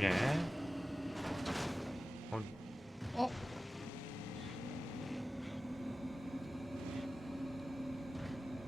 예. 어, 어?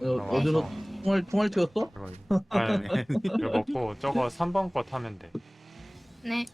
어, 나와서 어디로 총알 총알 튀었어? 이거 이거. 아니 이거 먹고 저거 3번 거 타면 돼. 네.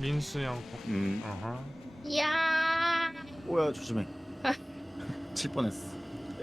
민수 형. 거. 음. 어허. 이야. 오야 조심해. 칠 뻔했어.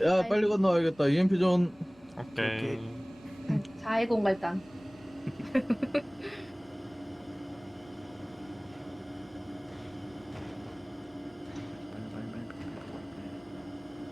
야 빨리 건너와야겠다. EMP 존. 오케이. 자해 공갈단. 빨리 빨리 빨리.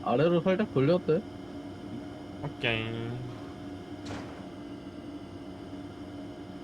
아래로 살짝 돌렸대. 오케이.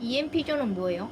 EMP 존은 뭐예요?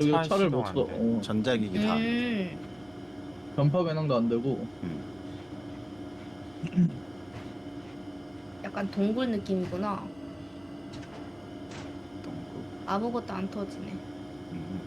여기 차 차를 못 시동 써. 안. 어, 전자기기 다. 음. 전파 배낭도 안 되고. 약간 동굴 느낌이구나. 동구. 아무것도 안 터지네. 음.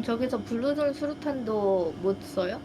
그럼 저기서 블루존 수류탄도 못 써요?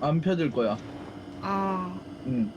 안 펴질 거야. 아. 응.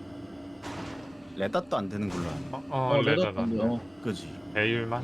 레닷도 안 되는 걸로 하네. 어, 어, 레더다. 안 돼. 어. 그지. 배율만.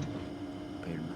베일만.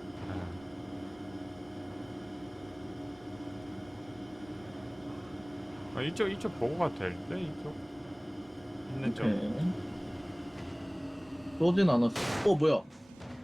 어, 이쪽 이쪽 보고 가도 될때 이쪽. 있는 쪽. 오케이. 쏘진 않았어. 어 뭐야?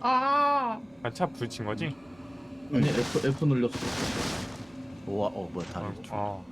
아. 아, 차 부딪힌 거지? 아니 F F 눌렸어. 오와 어 뭐야 다. 어, 어.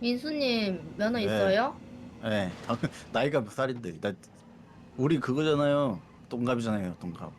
민수님 면허 네. 있어요? 네. 나이가 몇 살인데? 나 우리 그거잖아요. 동갑이잖아요. 동갑.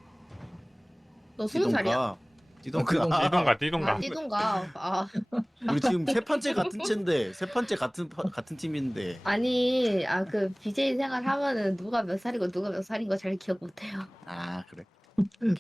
너 스무 살이야? 띠동갑. 띠동가 띠동가. 아, 띠동가. 아. 우리 지금 세 번째 같은 채인데 세 번째 같은 파- 같은 팀인데. 아니, 아 그 BJ 생활 하면은 누가 몇 살이고 누가 몇 살인 거 잘 기억 못 해요. 아 그래.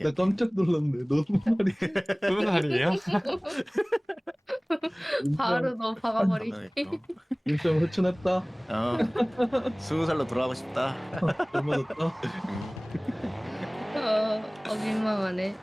나 깜짝 놀랐네. 너 말이. 스무 살이에요? 바로 너 박아버리. 일정 흐춘했다. 어. 스무 살로 돌아가고 싶다. 잘못했다. 어, 어 민망하네.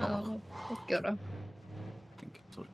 어, 웃겨라. 소리.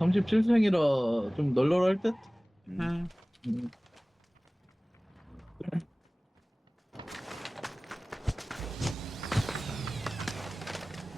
37생이라 좀 널널할 듯? 음. 음. 음.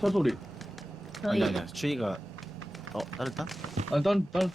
차 소리. 아니 아니야. 추위가 어 따뜻한? 아니 딴, 딴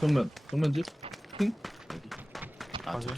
정면. 정면 집? 여기. 아 맞아. 저.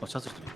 어 차소 들린다.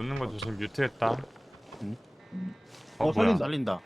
웃는 거 조심 뮤트했다. 음. 어, 어, 뭐야? 살린다. 살린다.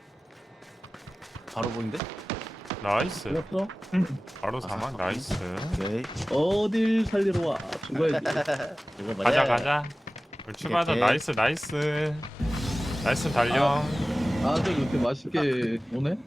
바로 보인데? 나이스. 죽었어? 바로 아, 사망. 사망. 나이스. 오케이. 어딜 살리러 와. 죽어야지. 이거? 가자 가자. 출발하자. 나이스 나이스. 나이스 달려. 아, 저 이렇게 맛있게 오네?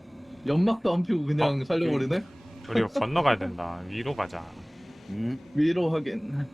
연막도 안 피고 그냥 어, 살려버리네? 우리 이거 건너가야 된다. 위로 가자. 음. 위로 하긴.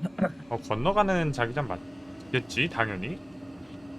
어 건너가는 자기장 맞겠지 당연히.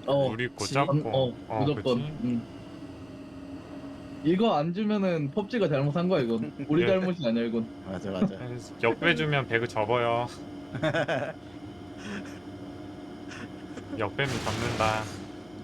어, 우리 곧 그치. 잡고. 어, 무조건. 그치? 음. 이거 안 주면은 펍지가 잘못한 거야, 이건. 우리 예. 잘못이 아니야, 이건. 맞아 맞아. 역배 주면 배그 접어요. 접는다.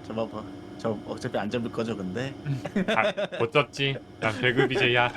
저 봐봐. 저 어차피 안 잡을 거죠 근데. 아, 못 접지. 난 배그 BJ야.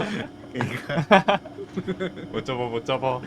그러니까. 못 접어 못 접어.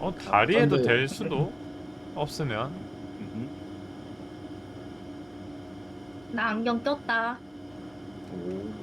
어 다리에도 안 돼. 될 수도 없으면 음. 나 안경 꼈다. 오.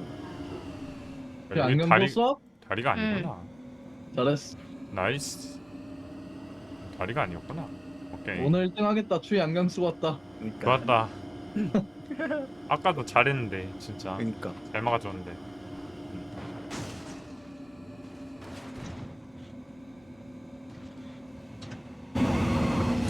그 안경 다리 꼈어? 다리가 아니구나. 잘했어. 나이스. 다리가 아니었구나. 오케이. 오늘 1등 하겠다. 추위 안경 쓰고 왔다. 그러니까. 좋았다. 아까도 잘했는데 진짜 그러니까. 잘 막아줬는데.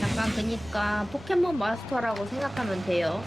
약간 그니까 포켓몬 마스터라고 생각하면 돼요.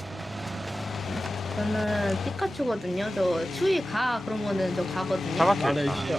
저는 피카츄거든요. 저 추위 가 그러면은 저 가거든요. 타박혀 아래 있다. 시야.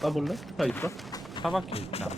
까볼래? 차 있어? 타박혀 있다.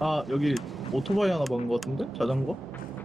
아, 여기 오토바이 하나 박은 거 같은데? 자전거?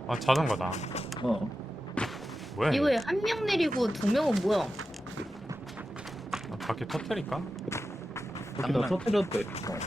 아 자전거다. 어. 뭐야? 이거? 이거에 한명 내리고 두 명은 뭐야? 아, 바퀴 터트릴까? 저기 나. 터뜨렸대. 어.